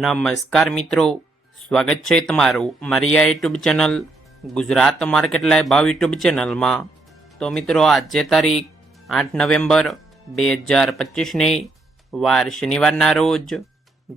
નમસ્કાર મિત્રો, સ્વાગત છે તમારું મારી આ YouTube channel, Gujarat market live ભાવ યુટ્યુબ ચેનલમાં. તો મિત્રો, આજે તારીખ આઠ નવેમ્બર બે હજાર પચીસની વાર શનિવારના રોજ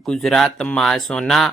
ગુજરાતમાં સોના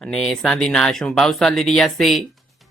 અને ચાંદીના શું ભાવ ચાલી રહ્યા છે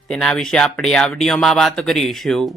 તેના વિશે આપણે આ વિડીયોમાં વાત કરીશું.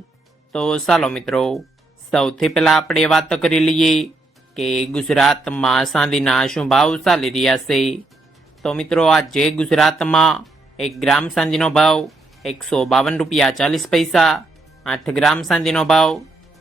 તો ચાલો મિત્રો, સૌથી પહેલાં આપણે વાત કરી લઈએ કે ગુજરાતમાં ચાંદીના શું ભાવ ચાલી રહ્યા છે. તો મિત્રો આજે ગુજરાતમાં એક ગ્રામ સાંજીનો ભાવ એકસો બાવન રૂપિયા ચાલીસ પૈસા, આઠ ગ્રામ સાંજીનો ભાવ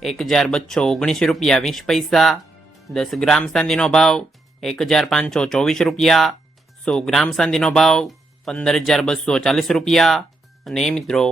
એક હજાર બસો ઓગણીસ રૂપિયા વીસ પૈસા, દસ ગ્રામ સાંજીનો ભાવ એક હજાર પાંચસો ચોવીસ રૂપિયા, સો ગ્રામ સાંજીનો ભાવ પંદર હજાર બસો ચાલીસ રૂપિયા. અને મિત્રો,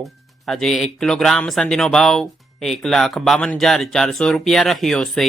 આજે એક કિલોગ્રામ ચાંદીનો ભાવ એક લાખ બાવન હજાર ચારસો રૂપિયા રહ્યો છે.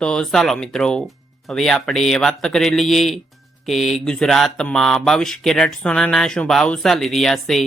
તો ચાલો મિત્રો, હવે આપણે વાત કરી લઈએ કે ગુજરાતમાં બાવીસ કેરેટ સોનાના શું ભાવ ચાલી રહ્યા છે?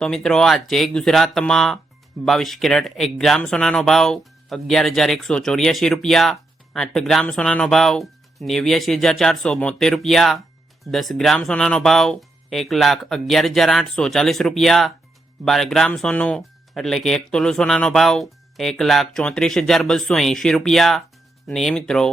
તો મિત્રો, આજે ગુજરાતમાં બાવીસ કેરેટ એક ગ્રામ સોનાનો ભાવ અગિયાર હજાર એકસો ચોર્યાસી રૂપિયા, આઠ ગ્રામ સોનાનો ભાવ નેવ્યાસી હજાર ચારસો બોતેર રૂપિયા, દસ ગ્રામ સોનાનો ભાવ એક લાખ અગિયાર હજાર આઠસો ચાલીસ રૂપિયા, બાર ગ્રામ સોનું એટલે કે એક તોલું સોનાનો ભાવ એક લાખ ચોત્રીસ હજાર બસો એંશી રૂપિયા. ને મિત્રો,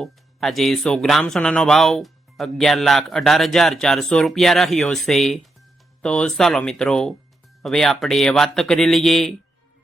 આજે સો ગ્રામ સોનાનો ભાવ અગિયાર લાખ અઢાર હજાર ચારસો રૂપિયા રહ્યો છે. તો ચાલો મિત્રો, હવે આપણે વાત કરી લઈએ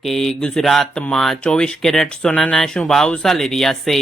કે ગુજરાતમાં ચોવીસ કેરેટ સોનાના શું ભાવ ચાલી રહ્યા છે.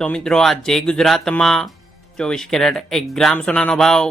તો મિત્રો, આજે ગુજરાતમાં ચોવીસ કેરેટ એક ગ્રામ સોનાનો ભાવ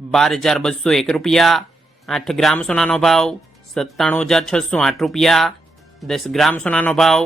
બાર હજાર બસો એક રૂપિયા, આઠ ગ્રામ સોનાનો ભાવ સત્તાણું હજાર છસો આઠ રૂપિયા, દસ ગ્રામ સોનાનો ભાવ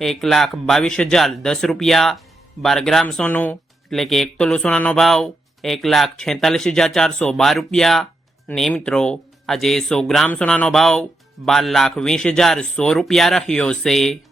એક લાખ બાવીસ હજાર દસ રૂપિયા, બાર ગ્રામ સોનું એટલે કે એક તોલો સોનાનો ભાવ એક લાખ છેતાલીસ હજાર ચારસો બાર રૂપિયા. ને મિત્રો, આજે સો ગ્રામ સોનાનો ભાવ બાર લાખ વીસ હજાર સો રૂપિયા રહ્યો છે.